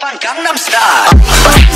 Gangnam Style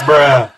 Bruh.